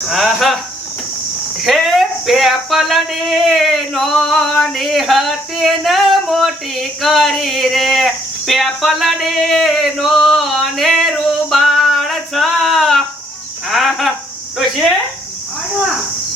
હે પેપલની નોની હતી ને મોટી કરી રે. પેપલની નોને રૂબાળ છ. તો છે?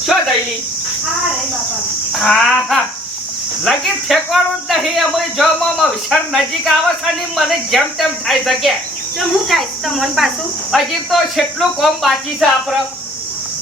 શું થયેલી? આહા. લગી ફેંકવાનું જ નહીં અમે જો મામા વિશાળ નજીક આવે છે ને મને જેમ તેમ થાય શકે. જો હું થાય? તમને પાછું? હજી તો છેટલું કોમ બાકી છે આપડે.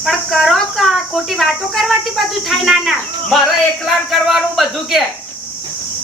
પણ કરો કા ખોટી વાતો કરવાથી બધું થાય ના ના મારે એકલાન કરવાનું બધું કે.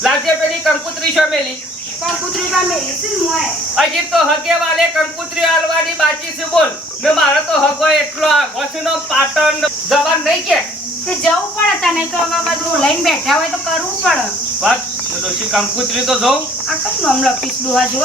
લાજે પેલી કંકુત્રી છો મેલી? કંકુત્રી બા મેલી છે મોય હજી તો હગે વાલે કંકુત્રી આલવાની બાકી છે બોલ. ને મારે તો હગો એકલો ઘોસનો પાટણ જવાન નહીં કે. કે જવું પડે તને કે હવે બધું લઈને બેઠા હોય તો કરવું પડે. વાત? ડોશી કંકુત્રી તો જોઉં. આ કમ નામ લખીશ દોહા જો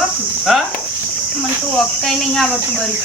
હા? મને તો વખતાય નહીં આવડતું બરી.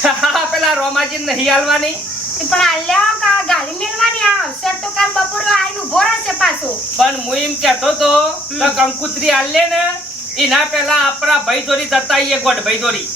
પેલા રોમાજી નહીં આલવાની? એ પણ આલ્યા કા ગાડી મેલવાની આ અવસર તો કાલ બપોરે આઈને ઊભો રહેશે પાછો. પણ હું એમ કહેતો તો તો કંકુત્રી આલે ને એના પહેલા આપણા ભાઈ જોડી જતા આઈએ ગોડ ભાઈ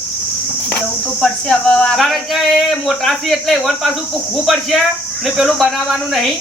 જવું તો પડશે હવે કારણ કે એ મોટા છે એટલે પાછું ભૂખવું પડશે ને પેલું બનાવવાનું નહીં.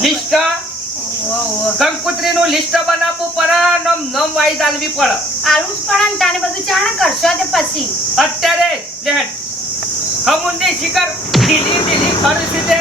લિસ્ટ. ઓહો. લિસ્ટ બનાવવું પડે નમ નમ વાઈ ચાલવી પડે. આલું જ પડે ને તાને બધું ચાણ કરશો તે પછી. અત્યારે લેહન હમુંદી શિખર ઢીલી ઢીલી ખરી તે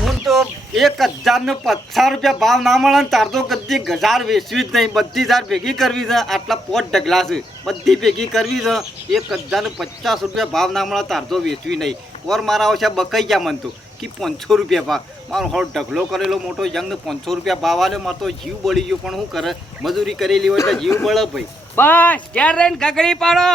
હું તો એક હજાર ને પચાસ રૂપિયા ભાવ ના મળે ને તાર કદી હજાર વેચવી જ નહીં. બધી હજાર ભેગી કરવી છે. આટલા પોટ ઢગલા છે. બધી ભેગી કરવી છે. એક હજાર ને પચાસ રૂપિયા ભાવ ના મળે તાર વેચવી નહીં. ઓર મારા ઓછા બકાઈ ગયા મન તો. કે પાંચસો રૂપિયા ભાવ? મારો હોળ ઢગલો કરેલો મોટો જંગ પાંચસો રૂપિયા ભાવ આલ્યો મારો તો જીવ બળી ગયો. પણ શું કરે? મજૂરી કરેલી હોય તો જીવ બળે ભાઈ. બસ ઘેર રહીને ગગડી પાડો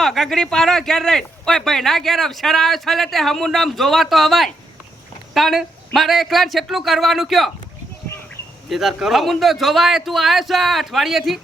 ગગડી પાડો ઘેર રહીને. ઓય ભાઈ ના ઘેર અવસર આવ્યો છે એટલે તે હમું નામ જોવા તો અવાય. તાણ મારે એકલા કેટલું કરવાનું કયો? તે તાર કરો. હમું તો જોવાય તું આવ્યો છે અઠવાડિયેથી?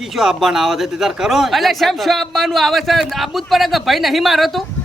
ઈ શું આપવાના આવે છે? તે તાર કરો. એટલે શેમ શું આપવાનું આવે છે? આપવું જ પડે કે ભાઈ નહીં મારે તું?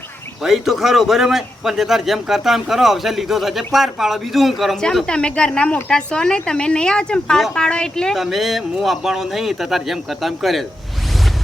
ભાઈ તો ખરો બરાબર? પણ તે તાર જેમ કરતા એમ કરો અવસર લીધો થશે પાર પાડો બીજું હું કરો? હું જેમ તમે ઘરના મોટા છો નહીં તમે નહીં આવો જેમ પાર પાડો એટલે? તમે હું આપવાનો નહીં તો તાર જેમ કરતા એમ કરે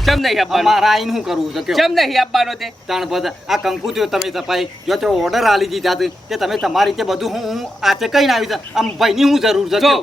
કેમ નહીં આપવાનો? મારા આઈને શું કરવું છે કેમ નહીં આપવાનો તે? તાણ બધા આ કંકુ જો તમે સફાઈ જો તો ઓર્ડર આલી દીધા તે તમે તમારી રીતે બધું હું હું કઈ કઈ આવી છે આમ ભાઈની હું જરૂર છે જો?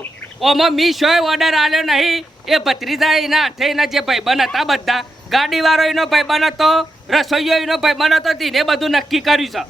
ઓમાં મી શોય ઓર્ડર આલ્યો નહીં એ ભત્રીજા એના હાથે એના જે ભાઈબંધ હતા બધા ગાડીવાળો એનો ભાઈબંધ હતો રસોઈયો એનો ભાઈબંધ હતો, તેને બધું નક્કી કર્યું છે.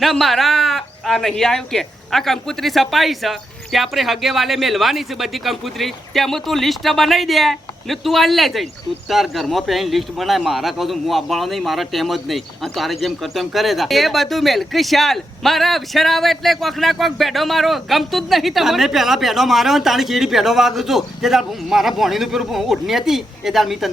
ને, મારા આ નહીં આવ્યું કે, આ કંકુતરી સપાઈ છે કે આપણે હગે વાલે મેલવાની છે બધી કંકુતરી તેમાં તું લિસ્ટ બનાવી દે. ને તું આલ લે જઈને. તું તાર ઘરમાં પહેરીને લિસ્ટ બનાય. મારા કહું છું હું આવવાનો નહીં મારા ટેમ જ નહીં. અને તારે જેમ કરતો એમ કરે તા એ બધું મેલકી શાલ મારા અક્ષર આવે એટલે કોક ના કોક ભેડો મારો. ગમતું જ નહીં તમને. પેલા ભેડો માર્યો ને તારી ચીડી ભેડો વાગ્યો છો. તે તાર મારા ભોણીનું પેલું ઓઢની હતી. એ તાર મી તને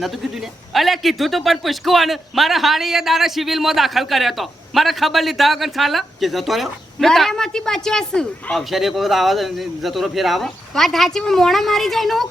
નતું કીધું ને. અલે કીધું તું પણ પૂછકવાનું મારા હાડીએ દારા સિવિલમાં દાખલ કર્યો હતો મારે ખબર લીધા વગર ચાલે કે જતો રહ્યો? મારામાંથી બચ્યો છું અવસર એક વખત આવે જતો રહ્યો ફેર આવો. વાત સાચી મોણા મારી જાય ને શું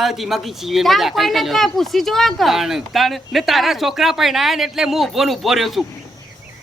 એક તમે તા- તાવ આવે તેમાં કી સિવિલમાં કામ દાખલ કર્યો કાંઈ પૂછી જોવા કર તાણ. તાણ. ને તારા છોકરા પહેણાય ને એટલે હું ઊભો ને ઊભો રહ્યો છું.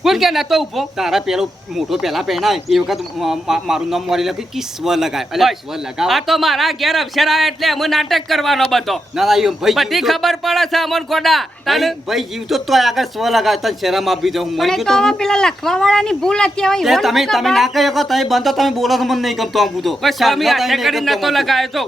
કોણ કે નતો ઊભો? તારા પેલો મોટો પેલા પહેણાય એ વખત મા- મા- મારું નામ મારી લખ્યું કે સ્વ લગાય. એટલે સ્વ લગાવ. આ તો મારા ઘેર અક્ષર આવ્યા એટલે અમે નાટક કરવાનો બધો. ના ના એમ ભાઈ બધી ખબર પડે છે અમન કોડા. તને ભાઈ જીવ જીવતો તો તોય આગળ સ્વ લગાય તને શરમ આપી દઉં મરી તો ગયો તો હવે પેલા લખવા વાળાની ભૂલ હતી હવે તમે તમે? ના કહી શકો તમે બંધ તમે બોલો તો મને નહીં ગમતો આમ બુધો કોઈ સ્વામી આટે કરી નતો લગાવ્યો તો.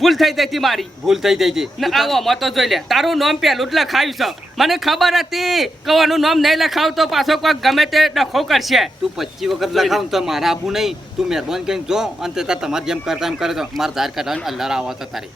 ભૂલ થઈ જતી મારી. ભૂલ થઈ ગઈ હતી ને આવો મત તો જોઈ લે. તારું નામ પેલું જ લખાયું છે. મને ખબર હતી કવાનું નામ નહીં લખાવ તો પાછો કોઈ ગમે તે ડખો કરશે. તું પચીસ વખત લખાવ તો મારા આબુ નહીં. તું મહેરબાની કરીને જો અને તે તમારે જેમ કરતા એમ કરે તો મારે ધાર કાઢવાની અલ્લાહ આવો તો તારે.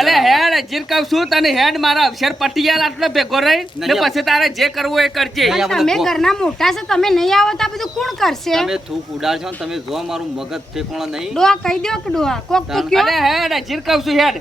અલે હેડ જીર કહું છું તને હેડ મારા અક્ષર પટિયાલ આટલો ભેગો રહી? ને પછી તારે જે કરવું એ કરજે. તમે ઘરના મોટા છો તમે નહીં આવો તો બધું કોણ કરશે? તમે થૂક ઉડાડ છો તમે જો મારું મગજ ઠેકોણો નહીં. ડોહા કહી દો કે ડોહા. કોક તો કયો. અલે હેડ જીર કહું છું હેડ?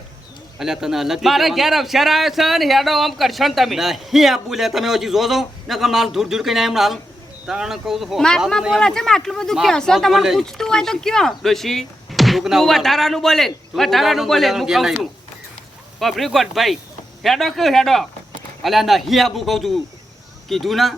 અલે તને અલગ મારા ઘેર અક્ષર આવ્યો છે ને હેડો આમ કરશો ને તમે. નહીં આપવું લે તમે હજી જોજો. ને કમ હાલ ધૂળ ધૂળ કઈને એમ હાલ. તાણ કહું છું માપમાં બોલા છે આટલું બધું કયો છો તમને. પૂછતું હોય તો કયો. ડોશી તું વધારાનું બોલે વધારાનું બોલે હું કહું છું. બાપરી ગોટ ભાઈ હેડો કે હેડો? અલ્યા નહીં આપવું કહું છું કીધું ના.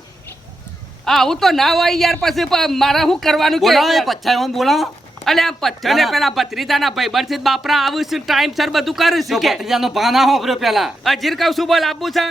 આવું તો ના હોય યાર પછી મારા મારે શું કરવાનું બોલાવો એ કે પચ્છાઈ મને બોલાવો. અલે આ પથ્થરને ના, ના. પેલા ભત્રીજાના ભાઈબંધ છે બાપરા આવું છે ટાઈમ સર બધું કરે છે કે? ભત્રીજાનો ભા ના પેલા. અજીર કહું શું બોલ આબુ છે?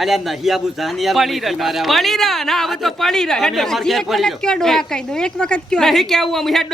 અલ્યા નહીં આબુ જાન યાર પડી રહે પડી રહે ના હવે તો પડી રહે હેડો. એક પડી વખત કયો ડોહા કહી દો એક વખત કયો? નહીં કેવું અમે હેડ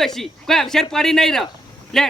કોઈ અક્ષર પડી નહીં રહે. લે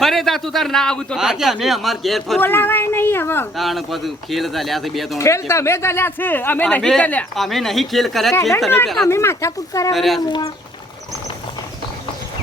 ફરે તા તું તાર ના આવું તો તાર. આજે અમાર ઘેર ફરશું બોલાવાય નહીં હવે. તાણ પછી ખેલ ચાલ્યા છે બે ત્રણ ખેલ તમે ચાલ્યા છે અમે નહીં ચાલ્યા. અમે નહીં ખેલ કર્યા ખેલ તમે કર્યા તમે માથાકૂટ કરાવો મુઆ.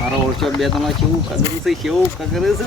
મારો ઓળખો બે ત્રણ કેવું કગરું છે કેવું કગરું છે.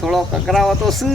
થોડો કકરાવો તો છે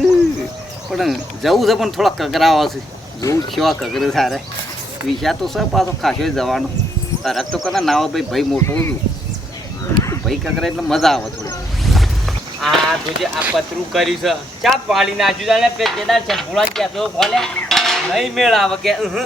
પણ જવું છે પણ થોડો કકરાવો છે. જોવું કેવા કગરું સારે વિચાર તો છે પાછો ખાસો જવાનો. તરત તો કદાચ નાવો ભાઈ ભાઈ મોટો છું. ભાઈ કકરા એટલે મજા આવે થોડી આ તો જે આ પતરું કર્યું છે. ચા પાળી નાખ્યું છે ભૂલા કહેતો ભોલે નહીં મેળ આવે કે ઉહુ,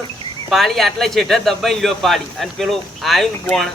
આટલે છેઠે દબાઈ લ્યો પાડી અને પેલો આવ્યું બોણ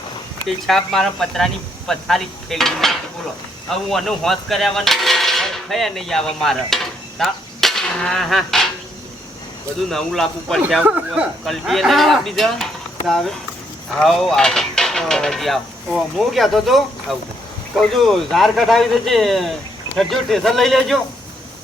તે છાપ મારા પતરાની પથારી નાખી. બોલો હવે હું આનું હોશ કર્યાવાનું થયા નહીં આવે મારે. હા હા. બધું નવું લાવવું પડશે. આવું કલબીએ નહીં લાવી છે. આવો આવો હજી આવો. હું કહેતો તો? આવું. કહું છું ઝાર કઢાવી દેજે. ઠરજો સ્ટેશન લઈ લેજો.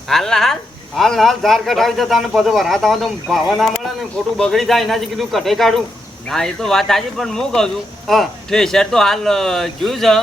હાલ ના હાલ. હાલ હાલ ઝાર કઢાવી દેતા અને પછી વરાત આવે તો ભાવા ના મળે ને ખોટું બગડી જાય એનાથી કીધું કઢાઈ કાઢું. ના એ તો વાત સાચી પણ હું કહું છું. હા. થ્રેશર તો હાલ જોયું છે.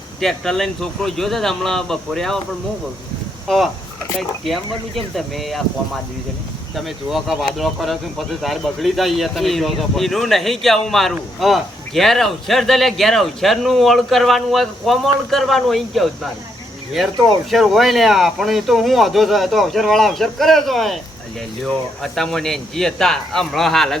ટ્રેક્ટર લઈને છોકરો જોયો છે હમણાં બપોરે આવો પણ હું કહું છું. હા. કંઈક કેમ બન્યું કેમ તમે આ ફોર્મ આદર્યું છે ને? તમે જુઓ કે વાદળો કરો છો પછી તાર બગડી જાય તમે છો એનું નહીં કેવું મારું. હા. ઘેર અવસર છે લે ઘેર અવસરનું ઓળ કરવાનું હોય કે કોમ ઓળ કરવાનું હોય કેવું મારું. ઘેર તો અવસર હોય ને પણ એ તો હું અધો છે તો અવસર વાળા અવસર કરે છો એ. લ્યો લ્યો અતામોને જી હતા હમણાં હાલ જ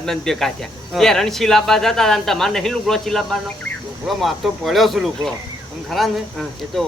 મને હા. થયા પેરણ શિલાબા હતા હતા અને તમારે નહીં લુગડો શિલાબાનો? લુકડો માર તો પડ્યો છે લુકડો આમ ખરા ને? હા. એ તો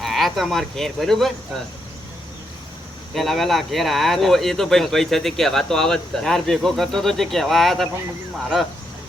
આ તા ઘેર બરોબર? પેલા વેલા ઘેર આયા એ તો ભાઈ ભાઈ સાથે કહેવા તો આવત જ યાર ભેગો કરતો તો જે કહેવા આયા હતા પણ મારે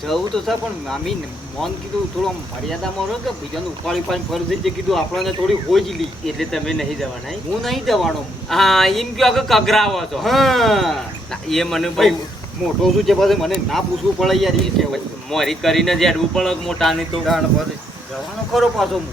જવું તો છે પણ મામી મોન કીધું થોડો મર્યાદામાં રહો કે બીજાને ઉપાડી પાડી ફરું જે કીધું આપણને થોડી હોજ લી એટલે તમે નહીં જવાના હું નહીં જવાનો. હા એમ કયો કે કગરાવો તો હા. એ મને ભાઈ બહુ મોટો શું છે પછી મને ના પૂછવું પડે યાર એ કહેવાય મોરી કરીને જ એડવું પડે મોટા ને તો. જવાનો ખરો પાછો હું.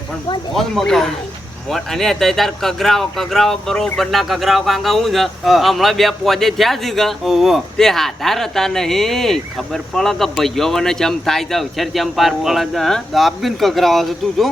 પણ મોન મગાવું. અને અત્યારે તાર કગરાઓ કગરાઓ બરોબર ના કગરાઓ કાંગા હું છે? હમણાં બે પોદે થયા છે કે? તે હાથાર હતા નહીં. ખબર પડે કે ભાઈઓ મને ચમ થાય છે અવસર ચમ પાર પડે? દાબીન કગરાવા છે તું જો.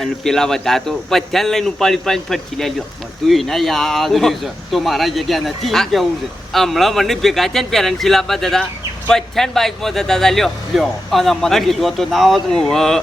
અને પેલા બધા તો પથ્યાન લઈને ઉપાડી પાડી ફરતી લેજો તું એના યાદ છે. તો મારા જગ્યા નથી એમ કેવું છે? હમણાં મને ભેગા છે ને પેરેન્ટ સિલાબા દાદા પથ્યાન બાઇકમાં જતા હતા લ્યો. લ્યો અને મને કીધું તો ના હોત.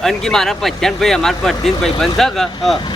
અને કે મારા પથ્યાન ભાઈ અમારા પડતી ભાઈ બંધ છે કે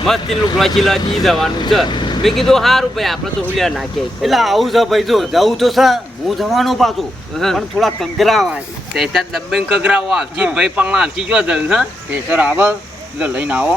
મસ્તી લુગડો ચીલા જી જવાનું છે. મેં કીધું સારું ભાઈ આપણે તો હુલિયા નાખીએ એટલે આવું છે ભાઈ જો જવું તો છે હું જવાનું પાછું. પણ થોડા કંગરાવા તે ત્યાં દબ્બે કગરાવો આવજી ભાઈ પણ આવજી જો જલ હા. સર આવે એટલે લઈને આવો.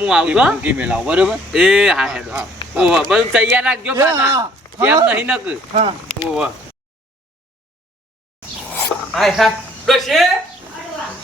હું એક આવજો હો. મૂકી મેલાવો બરોબર? એ હારેડો. હા. ઓહો બધું તૈયાર રાખજો પાછા. કેમ નહીં નક હા. ઓહો. હાય હા ડોશી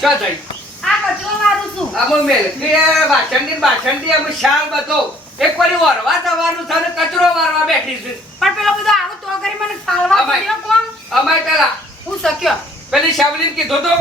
શું થઈ. આ કચરો વાળું છું. આમાં મેલકી વાસણની બાસણની અમે શાલ બધો. એક વારી વરવા જવાનું છે ને કચરો વારવા બેઠી છે. પણ પેલો બધો આવું તો કરી મને ફાલવા પડ્યો કોણ? અમાય પેલા. હું શક્યો? પેલી શાવલીને કીધું તો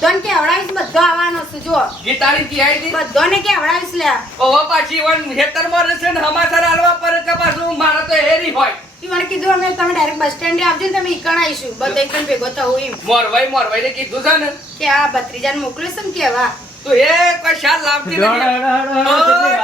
કે કેવડાવીશ બધો આવવાનો છે જો ગીતાની કી હતી કે કેવડાવીશ લે. ઓહો પાછી વન હેતરમાં રહેશે ને હમાસર આલવા પર કે પાછું મારે તો હેરી હોય. ઈ મને કીધું અમે તમે ડાયરેક્ટ બસ સ્ટેન્ડે આવજો ને તમે ઈકણ આવીશું. બધા ઈકણ ભેગો થવું એમ. મોરવાઈ મોરવાઈ ને કીધું છે ને. કે આ ભત્રીજાને મોકલ્યું છે ને કેવા તો એ કોઈ શાલ લાવતી નથી.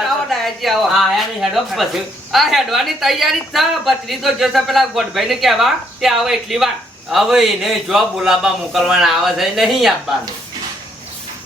આવો આ ડાયાજી આવો. હા યાર હેડો પછી. આ હેડવાની તૈયારી છે. બત્રી તો જોશે પેલા ગોઠભાઈ ને કેવા તે આવે એટલી વાર. હવે એને જો બોલાવા મોકલવાના આવે છે નહીં આપવાનું.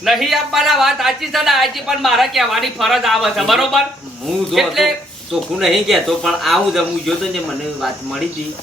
નહીં આપવાના વાત સાચી છે ને આજી પણ મારા કહેવાની ફરજ આવે છે બરોબર? હું જો એટલે- ચોખ્ખું નહીં કહેતો પણ આવું જ હું જોતો ને મને વાત મળી હતી.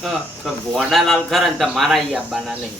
કે ગોડાલાલ ખરા ને તમારા ઈ આપવાના નહીં.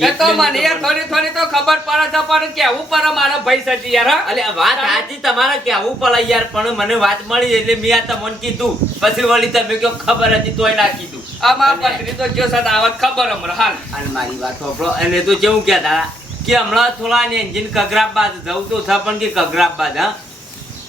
એ તો મને યાર થોડી થોડી તો ખબર પડે છે પણ કેવું પડે મારા ભાઈ સચી યાર હા? વાત સાચી તમારે કેવું પડે યાર પણ મને વાત મળી એટલે મેં આ તમને કીધું. પછી વળી તમે કયો ખબર હતી તોય ના કીધું. બત્રી તો જો આવત ખબર હમણાં હાલ. અને મારી વાત સાંભળો. એને તો જેવું કહેતા કે હમણાં થોડા ને એન્જિન કગરાબ બાદ જવું તો થા પણ કે કગરાબ બાદ હા.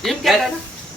એમ કહેતા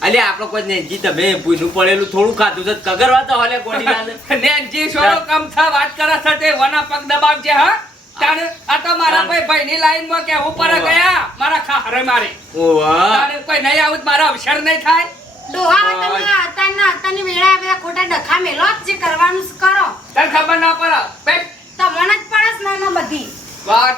અલે આપણે કોઈ ને એન્જિન તમે ભૂનું પડેલું થોડું ખાધું છે કગરવા તો હલે ગોડી નેનજી સોળો કમથા વાત કરે છે તે વના પગ દબાવજે હા. તાણે આ તો મારા. ભાઈ ભાઈની લાઈનમાં કેવું પર ગયા મારા ખારે મારે. ઓવા કોઈ નહીં આવું તો મારા અવસર નહીં થાય. ડોહા હવે તમે અતારના અતારની વેળા બધા ખોટા ડખા મેલો જે કરવાનું કરો. તને ખબર ના પડે? બેટ તમને જ પડે છે નાનો બધી. વાત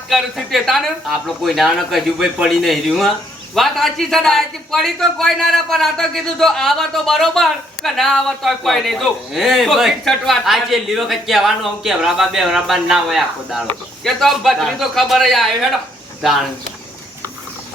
કરું છું તે તાને. આપણો કોઈ ના કજુ ભાઈ પડી નહીં રહ્યું હા? વાત સાચી છે ને પડી તો કોઈ ના રે પણ આ તો કીધું તો આવે તો બરોબર કે ના આવે તો કોઈ નહીં. જો આ છેલ્લી વખત કહેવાનું હું કે રાબા બે રાબા ના હોય આખો દાડો. કે તો બદલી તો ખબર જ આવ્યો હેડો. દાણ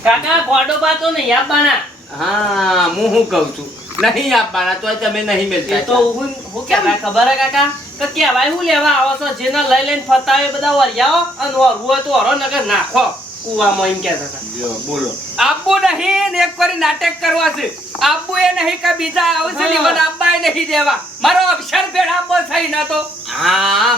કાકા ગોડો બા તો નહીં આપવાના હા હું શું કહું છું? નહીં આપવાના તો તમે નહીં મેળતા તો હું હું કેમ? ખબર હે કાકા? કે કહેવાય હું લેવા આવો છો? જેને લઈ લઈને ફરતા હોય બધા વરિયાઓ અને વરવું હોય તો વરો નગર નાખો. કુવામાં એમ કહેતા હતા. બોલો. આપવું નહીં ને એક વાર નાટક કરવા છે. આપવું એ નહીં કે બીજા આવશે ને મને એ નહીં દેવા. મારો અક્ષર ભેળ આપવો થઈ ના તો. હા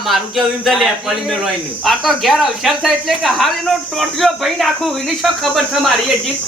મારું કેવું એમ થાય પડી મેલો એનું આ તો ઘેર અક્ષર છે એટલે કે હાલ એનો ટોટિયો ભાઈ નાખું એની શું ખબર છે મારી એ જીત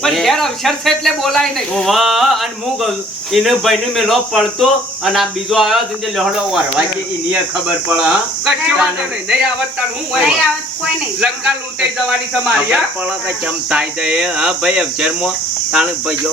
પણ ઘેર અક્ષર છે એટલે બોલાય નહીં. ઓ વાહ, અને હું કહું છું ભાઈ ને મેલો પડતો અને આ બીજો આવ્યો છે ને લહડો વારવા કે એની ખબર પડે હા. કશો વાંધો નહીં નહીં આવત તાર હું નહીં આવત કોઈ નહીં. લંકા લૂંટાઈ જવાની તમારી હા? પડે કે ચમ થાય એ. હા ભાઈ અક્ષરમાં તાણે ભાઈ જો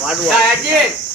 વાડવા.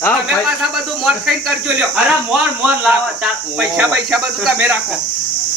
હા, તમે. પાછા બધું મોર ખાઈને કરજો લ્યો. અરે મોર મોર લાવો પૈસા પૈસા બધું તમે રાખો.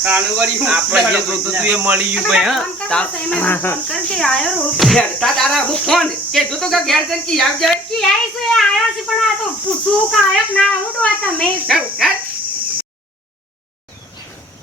આપણે જે જોતું હતું એ મળી ગયું ભાઈ હા. તા- કરજો, એમાં ફોન કરજે, આયો રોડ. ઘેર તા તારા હું ફોન કીધું તું કે ઘેર જઈને કી આવ જાય? કી આવીશું એ આયો છે પણ આ તો પૂછવું કે આયો ના આવું આ તમે ઘેર, ઘેર.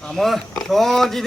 આમાં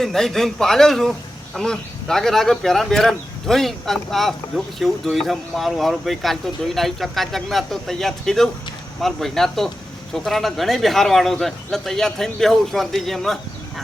નહીં ધોઈને પાલ્યો છું. આમાં રાગે રાગે પેરાન બેરાન ધોઈ અને આ જો કે કેવું ધોઈ છે મારું હારું ભાઈ કાલ તો ધોઈને આવ્યું ચકાચક મેં તો તૈયાર થઈ દઉં મારા ભાઈના તો છોકરાના ઘણે બિહારવાળો છે એટલે તૈયાર થઈને બેહું શાંતિજી એમણે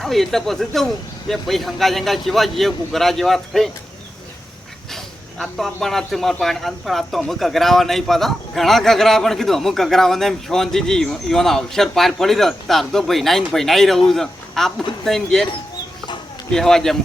આવે એટલે પછી જવું એ ભાઈ હંગા હંગા જેવા જે ઘૂઘરા જેવા થઈ. આ તો પણ છે મારા પાણી પણ આ તો અમુક ઘઘરાવા નહીં પાતા ઘણા ઘઘરા પણ કીધું અમુક અઘરાવાને એમ શાંતિથી યોના અક્ષર પાર પડી રહ્યો. તાર તો ભૈનાઈ ને ભૈનાઈ રહું છે. આપું જ નહીં ઘેર. કહેવા જેમ.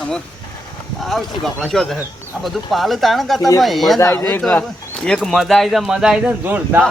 અમુક. આવશે બાપડા શું આ બધું પાલ તાણ કરતા આવી એક- મદાઈ દે જાય ગોડાજી જોરદાર.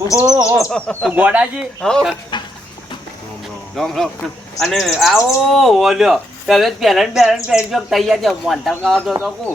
ઓહો, ગોડાજી? રામ રામ અને આવો ઓલ્યો. તમે પેરણ પેરણ પહેરજો તૈયાર છે મોંઢા ખાવા તો કુ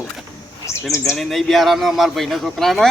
તેને ગણે નહીં બિહારાનો અમારા ભાઈના છોકરાને.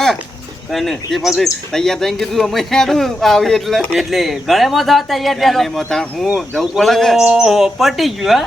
અને? એ પછી તૈયાર થઈને કીધું અમે હેડું આવી એટલે. એટલે ગળે માં થવા તૈયાર ગણે થયા હું જવું પડે કે ઓહો પટી ગયું હા?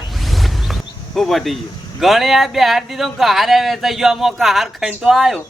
હું પટી ગયું. ગણે આ બેહાર દીધો કહારે વેચાઈ ગયો આમાં કહાર ખાઈને તો આવ્યો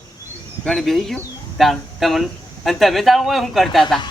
ગણે બેસી ગયો. તાણ તમને અને તમે તાણ હું શું કરતા હતા?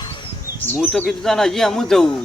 હું તો કીધું તને હજી હું જવું.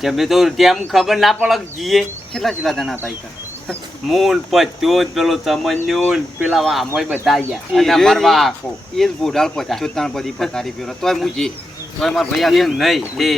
તમે તો તેમ ખબર ના પડે જીએ. કેટલા કેટલા જણા હતા મૂન પત્યો પેલો ચમન્યો પેલા આમોય બધા અને મારવા આખો. એ જ બુઢાળ પચાસ ચોતાણ પદી પથારી પેલો તોય હું જે. તોય મારા ભાઈ એમ નહીં. એ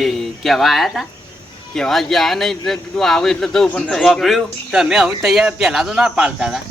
કેવા આયા કેવા ગયા નહીં એટલે કીધું આવે એટલે જવું પણ વાપર્યું? તમે હું તૈયાર પહેલાં તો ના પાડતા હતા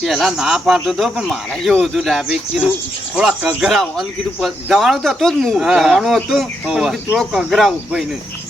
પહેલાં ના પાડતો હતો પણ મારા જેવું હતું ડાબે. કીધું થોડા કગરાવ અને કીધું જવાનું તો હતો જ હું. જવાનું હતું. હોવે. થોડો કગરાવ ભાઈને. અલ્યા. એટલે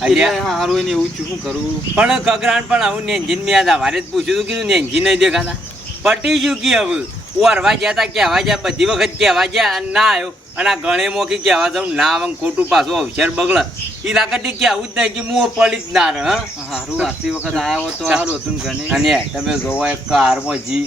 હારું એને એવું શું કરું? પણ કગરાણ પણ આવું નેન્જીન મેં યાદ વારે જ પૂછ્યું હતું કીધું નેન્જી નહીં દેખાતા? પટી ગયું કે હવે? ઓરવા ગયા હતા કહેવા ગયા બધી વખત કહેવા ગયા અને ના આવ્યો. અને આ ગણે મોકી કહેવા જાઉં ના આમ ખોટું પાછું હોશિયાર બગડે. એ લાગતી કહેવું જ નહીં કે હું પડી જ ના રહે સારું આટલી વખત આવ્યો તો સારું હતું ગણે અને તમે જોવો એક કારમાં જી.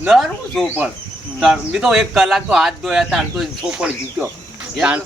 નરું મેં તો એક કલાક તો હાથ ધોયા તાર તો ચોપડ જીત્યો તાર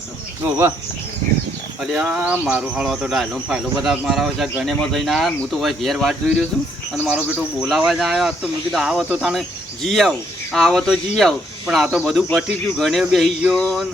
અલ્યા, મારું હાળો તો ડાયલો ફાયલો બધા મારા ઓછા ગણેમાં જઈને આવ્યા હું તો ભાઈ ઘેર વાટ જોઈ રહ્યો છું. અને મારો બેટો બોલાવા જ આવ્યો તો મેં કીધું, આવો તો તાણે જી આવું. આવો તો જી આવું. પણ આ તો બધું પટી ગયું, ગણે બેસી ગયો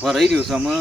ભરાઈ રહ્યું છે અમે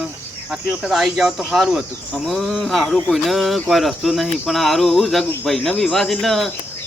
આટલી વખત આવી જાવ તો સારું હતું. અમે સારું કોઈને કોઈ રસ્તો નહીં. પણ સારું એવું જગ ભાઈને વિવાહ છે એટલે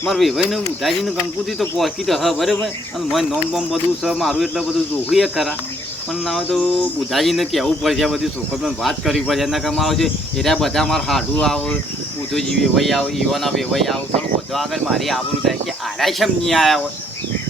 મારા વેભાઈને ઉદાજીને કંકુથી તો પહોંચી તો હા, બરાબર. અને મને નોમ બોમ બધું છે, મારું એટલે બધું જોવું એ ખરા. પણ ના હોય તો બુધાજીને કહેવું પડશે બધી પણ વાત કરવી પડશે. એના કામ આવે છે એના બધા મારા હાડું આવો બુધોજી વેવાઈ આવો, ઈવાના વેવાઈ આવો, થોડું બધો આગળ મારી આવવાનું થાય કે આરાય છે નહીં આવ્યા હોય.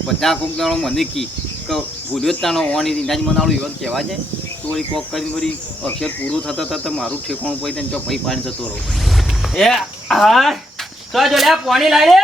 બધા કોઈક દાડો મને કી, કે ભૂલ્યો જ તાનો જ મને આવડું એવું કહેવા છે? તો વળી કોક કરીને વળી અક્ષર પૂરું થતા થતાં મારું ઠેકાણું પડી તેને તો ભાઈ પાણી જતો રહો. એ, હા, તો જો પાણી લાવી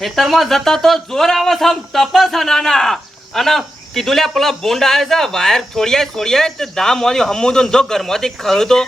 ખેતરમાં જતા તો જોર આવે છે તપસ નાના. અને કીધું લે, પેલા ભૂંડ આવે છે, વાયર છોડીએ છોડીએ, તો ધામ મોની હમું જો ઘરમાંથી ખરું તો.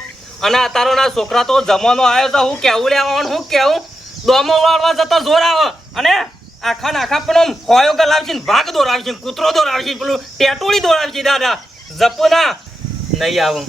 અને તારો ના છોકરા તો જમવાનો આવ્યો છે, હું કેવું લેવાનું હું કેવું? દોમો વાળવા જતા જોર આવે. અને આખા ને આખા પણ હોયો ગલાવશે ને ભાગ દોરાવશે કૂતરો દોરાવશે પેલું ટેટોળી દોરાવશે દાદા. જપો ના. નહીં આવું.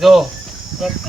જો,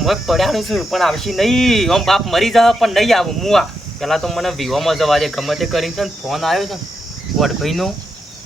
હું પડ્યાનું છું, પણ આવશે નહીં. આમ બાપ મરી જાવ પણ નહીં આવું. હું આ પેલા તો મને વિવામાં જવા દે, ગમે તે કરીને છે ને ફોન આવ્યો છે ને વડભાઈનો.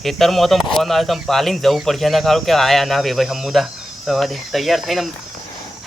ખેતરમાં તો ફોન આવે તો પાલીને જવું પડશે. ને ખારું કે આયા ના આવે ભાઈ હમુદા. જવા દે. તૈયાર થઈને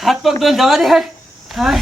હાથ પગ ધોઈને જવા દે હાય.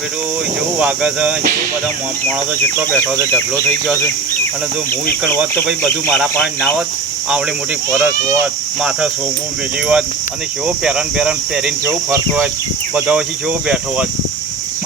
પેલું જેવું વાગે છે જેવું બધા માણસો જેટલો બેઠો છે, ઢગલો થઈ ગયો છે. અને જો હું ઈકણ હોત તો ભાઈ બધું મારા પાસે ના હોત. આવડી મોટી ફરસ હોત, માથા સોગવું મેલી હોત. અને કેવો પહેરણ પહેરણ પહેરીને કેવું ફરતો હોત, બધા પછી જેવો બેઠો હોત.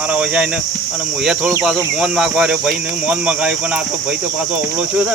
મારા આવીને અને હું એ થોડું પાછો મોન માગવા રહ્યો. ભાઈને મોન મગાવ્યું પણ આ તો ભાઈ તો પાછો અવળો થયો છે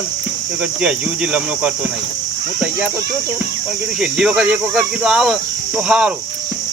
ને એ જે હજુ હજી લમણો કરતો નહીં. હું તૈયાર તો છું તો, પણ કીધું, છેલ્લી વખત એક વખત કીધું, આવે, તો સારું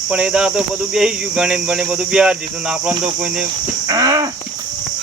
પણ એ દા તો બધું બેસી ગયું, ગણીને બને બધું બિહાર દીધું, ને આપણને તો કોઈને, હા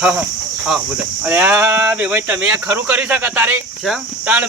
હા. હા બધા અરે બે ભાઈ તમે ખરું કરી શકો તારે. તાણ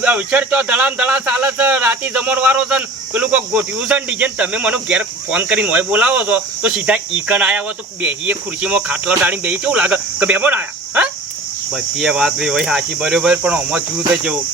તો દળામ દળા ચાલે છે રાતી જમણ વારો છે પેલું કોઈ ગોઠવ્યું છે ડીજે તમે મને ઘેર ફોન કરીને હોય બોલાવો છો તો સીધા ઈકણ આયા હોય તો બેહી ખુરશીમાં ખાટલો ડાળી બેહી કેવું લાગે? કે બે પણ આયા હા? બધી વાત ભાઈ ભાઈ સાચી બરોબર પણ આમાં શું થઈ જવું?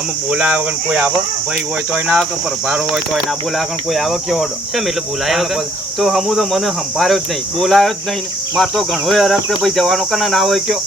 અમે બોલાયા વગર કોઈ આવે? ભાઈ હોય તોય ના આવે પરભારો હોય તોય ના? બોલાયા વગર કોઈ આવે કેવો કેમ એટલે બોલાયા? તો હમું તો મને સંભાળ્યો જ નહીં. બોલાયો જ નહીં. માર તો ઘણો અરગ કે ભાઈ જવાનો કના ના હોય કયો?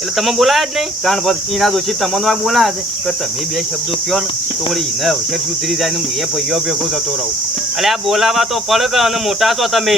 એટલે તમે બોલાયા જ નહીં? કારણ પછી એના દોષી તમને આ બોલાયા છે. કે તમે બે શબ્દો કયો ને તોડી ને અવસર સુધરી જાય ને હું એ ભાઈઓ ભેગો થતો રહું. એટલે આ બોલાવા તો પડે કે અને મોટા છો તમે.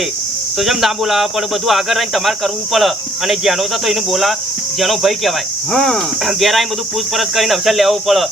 તો જેમ ના બોલાવા પડે બધું આગળ રહીને તમારે કરવું પડે. અને જેનો તો એને બોલા જેનો ભાઈ કહેવાય. હા ઘેર આવીને બધું પૂછપરછ કરીને અવસર લેવું પડે.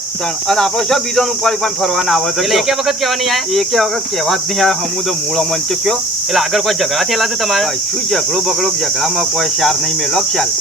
અને આપણે શું બીજાનું કોઈ પણ ફરવાના આવે એટલે કયો? એકે વખત કહેવાની એક એકે વખત કહેવા જ નહીં આવે હમું તો મૂળો મન તો કયો? એટલે આગળ કોઈ ઝઘડા થયેલા છે તમારે? શું ઝઘડો બગડો ઝઘડામાં કોઈ શાર નહીં મેલો ખ્યાલ.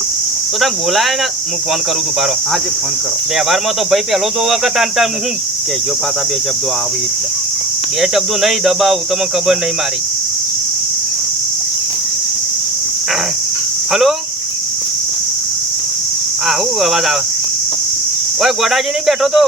તો તમે બોલાય ને હું ફોન કરું છું પારો હા તે ફોન કરો. વ્યવહારમાં તો ભાઈ પહેલો તો વખત આનતા હું કહેજો પાછા બે શબ્દો આવી એટલે. બે શબ્દો નહીં દબાવું તમને ખબર નહીં મારી. હલો? હા હું અવાજ આવે? ઓય ગોડાજી નહીં બેઠો તો?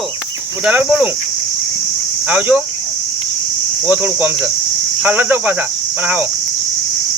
હું દલાલ બોલું? આવજો. ઓ થોડું કોમ છે. હાલ જાઉં પાછા. પણ આવો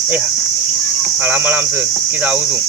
એ હા. હાલા હળામ છે. કે આવું છું.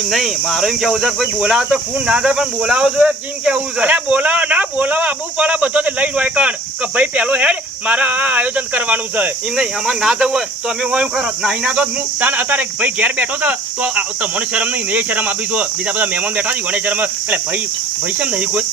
એમ નહીં મારું એમ કેવું છે ભાઈ બોલાવો તો કોણ ના થાય પણ બોલાવો જોઈએ કેમ કેવું છે? અરે બોલાવો ના બોલાવો. આબુ પડે બધો તે લઈને હોય કણ. કે ભાઈ પેલો હેડ મારા આ આયોજન કરવાનું છે. એમ નહીં અમારે ના થવું હોય તો અમે હું કરો નાહી ના તો જ હું. તાન અત્યારે ભાઈ ઘેર બેઠો છે તો તમને શરમ નહીં મેં શરમ આપી દો બીજા બધા મહેમાન બેઠા છે ઘણે શરમ. એટલે ભાઈ ભાઈ કેમ નહીં કોઈ?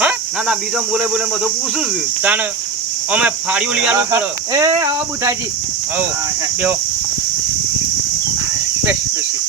હા? ના ના બીજો બોલે બોલે બધું પૂછું છું. તાન અમે ફાડ્યું લઈ આવું પડે. એ આવો બુધાજી આવો બેહો. બેસ બેસી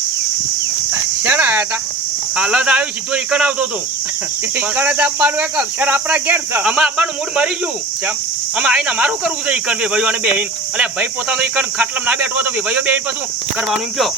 શેના આયા તા? હાલત જ આવ્યું સીધો એકણ આવતો હતો. તે જ આપવાનું એક અક્ષર આપણા ઘેર છે? આમાં આપવાનું મૂડ મરી ગયું. કેમ? આમાં આઈને મારું કરવું છે ઈકણ બે ભાઈઓ અને બેહીન. એટલે ભાઈ પોતાનો ઈકણ ખાટલામાં ના બેઠો તો ભાઈઓ બેહીન પાછું કરવાનું એમ કયો?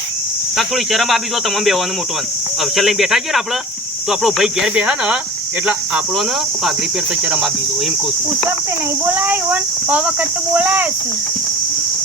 તાર થોડી શરમ આપી દો તમે બેવાનું મોટો અવસર લઈને બેઠા છીએ ને આપણે તો આપણો ભાઈ ઘેર બેહે ને એટલે આપણો ને પાઘડી પહેરતા ચરમ આપી દો એમ કહું છું. પૂછક નહીં બોલાય હોન વખત તો બોલાય છે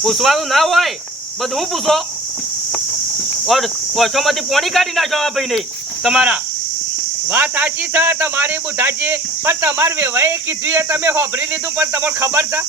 પૂછવાનું ના હોય બધું હું પૂછો. ઓછોમાંથી પોણી કાઢી નાખો આ ભાઈ નહીં તમારા. વાત સાચી છે તમારી બુધાજી પણ તમારે વેવાએ કીધું એ તમે હોભરી લીધું પણ તમને ખબર છે?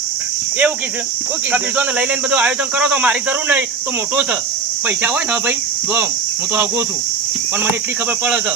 એવું કીધું. શું કીધું? બીજોને લઈ લઈને બધું આયોજન કરો તો મારી જરૂર નહીં તો મોટો છે. પૈસા હોય ને ભાઈ? ગમ હું તો હગો છું. પણ મને એટલી ખબર પડે છે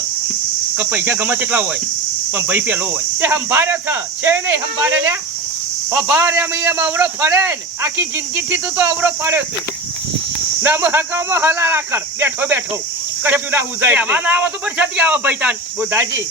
કે પૈસા ગમે તેટલા હોય પણ ભાઈ પેલો હોય. તે સંભાળ્યો છે. છે નહીં સંભાળે લે હોભાર એમ એમ અવરો ફરે ને. આખી જિંદગીથી તું તો અવરો ફરે છે. ના હું હકામાં હલારા કર. બેઠો બેઠો. કશું ના હુજાય આવા ના આવે તો પણ છતી આવે ભાઈ તાન. બુધાજી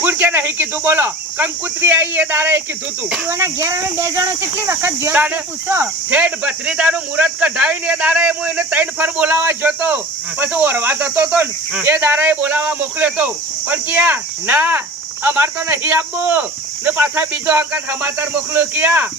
કુણ નહીં કીધું બોલો? કંકુતરી આવી એ દારે કીધું તું. જીવાના ઘેર અમે બે જણો કેટલી વખત જોયો પૂછો. ઠેઠ ભત્રીદાનું મુહૂર્ત કઢાવીને એ દારે હું એને ત્રણ ફર બોલાવા જોતો. પછી ઓરવા જતો તો ને એ દારે બોલાવા મોકલ્યો તો. પણ ક્યાં? ના અમાર તો નહીં આપવું. ને પાછા બીજો અંકલ સમાચાર મોકલ્યો ક્યાં?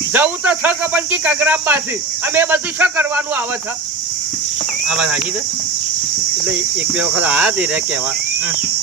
જવું તો છ કપન કી કગરામ બાસી અમે બધું શું કરવાનું આવે છે? આ વાત હાજી છે એટલે એક બે વખત આ જ રે કહેવા.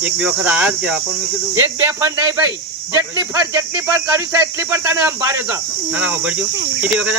એક બે વખત આ જ કહેવા. પણ મેં કીધું એક બે ફર નહીં ભાઈ. જેટલી ફર જેટલી ફર કર્યું છે એટલી પણ તને સંભાળ્યો છે. ના ના ખબર જો કેટલી વખત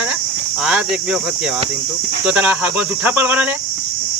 આ જ એક બે વખત કહેવા તું તો. તો તને હાગમાં જૂઠા પડવાના ને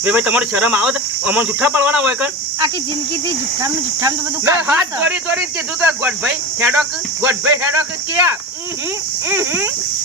બે ભાઈ તમારી શરમ આવે તો અમને જુઠ્ઠા પાડવાના હોય કર આખી જિંદગીથી જુઠ્ઠામ જુઠ્ઠામ તો બધું મેં હાથ દોરી દોરી કીધું તો ગોઠભાઈ હેડોક ગોઠભાઈ હેડોક ક્યાં.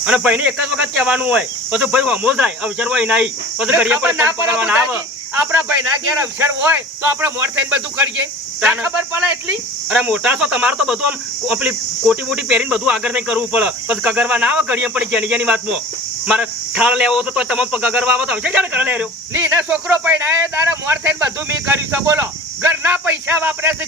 અને ભાઈને એક જ વખત કહેવાનું હોય. પછી ભાઈ હમો જાય. અવસર હોય નહીં પછી ઘડિયા પર ના પડે આવે. બુધાજી. ભાઈ ના ઘેર અવસર હોય તો આપણે મોર થઈને બધું કરીએ. ખબર પડે એટલી? અરે મોટા છો તમારે તો બધું આમ આપણી કોટી બોટી પહેરીને બધું આગળ નહીં કરવું પડે. પછી કગરવા ના આવે ઘડીએ પડી જેની જેની વાતમાં. મારે થાળ લેવો હતો તો તમે કગરવા આવો તો હવે જાણે કરે લે રહ્યો? ની ના છોકરો પૈણાયો તારે મોર થઈને બધું મેં કર્યું છે. બોલો ઘરના પૈસા વાપર્યા છે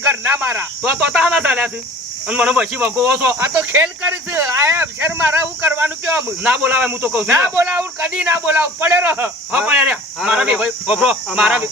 ઘરના મારા. તો તો તા ના ચાલ્યા છે. અને મને પછી વગોવો છો આ તો ખેલ કરી છે. આ અવસર મારા હું કરવાનું કેમ ના બોલાવે હું તો કહું છું. ના બોલાવું કદી ના બોલાવ. પડે રહ. હા પણ યાર મારા બે ભાઈ વપરો મારા બે-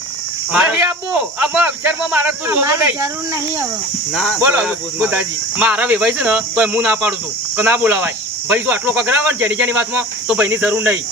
મારા આપવું આમાં અવસરમાં મારા તું જોવું નહીં. જરૂર નહીં હવે. ના બોલો. બુધાજી મારા વેવાઈ છે ને તો હું ના પાડું છું. કે ના બોલાવાય. ભાઈ જો આટલો કગરાવે ને જેની જેની વાતમાં તો ભાઈની જરૂર નહીં.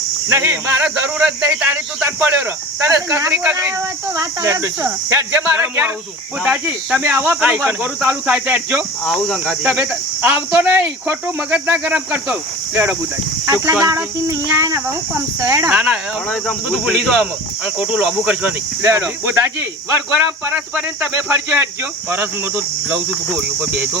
નહીં મારે જરૂર જ નહીં તારી તું તાર પડ્યો રહો તને કકરી કકરી તો વાત અલગ છે. હેડ જે મારે ઘેર બુધાજી તમે આવો પણ. વરઘોડું ચાલુ થાય છે હેડ જો આવું સંગાતી તમે આવતો નહીં ખોટું મગજ ના ગરમ કરતો. લેડો બુધાજી આટલા દાડોથી નહીં આયા ને બહુ કમ છે હેડો. ના ના એકદમ બધું ભૂલી દો આમ. અને ખોટું લોબુ કરશો નહીં. લેડો. બુધાજી વર ગોરામ પરસ ને તમે ફરજો હેડજો. પરસ મોટું તો લઉં છું ઢોળી ઉપર બેજો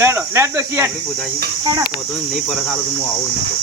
લેડો લેડો સી હેડ. બુધાજી હેડો. વધુ નહીં પરસ આલો તો હું આવું નહીં તો.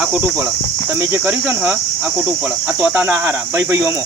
આ ખોટું પડે. તમે જે કર્યું છે ને, હા, આ ખોટું પડે. આ તોતા ના હારા. ભાઈ ભાઈ અમો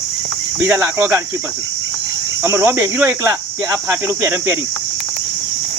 બીજા લાકડો ગાળશી પછી. અમે રો બેસી રહ્યો એકલા કે આ ફાટેલું પહેરેમ પહેરી.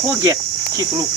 ખો ગેર ચીતલું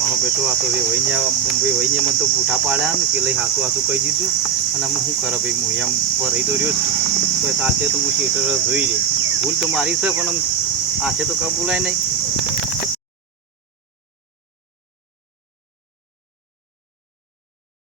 હા, બેટો, આ તો વહીને વહીને મને તો બૂઠા પાડ્યા ને, કે લઈ હાથું હાથું કહી દીધું. અને આમાં શું કરે ભાઈ, હું એમ ભરાઈ તો રહ્યો છું. તો સાથે તો હું થિયેટર જોઈ રહી. ભૂલ તો મારી છે, પણ આમ હાથે તો કબૂલાય નહીં.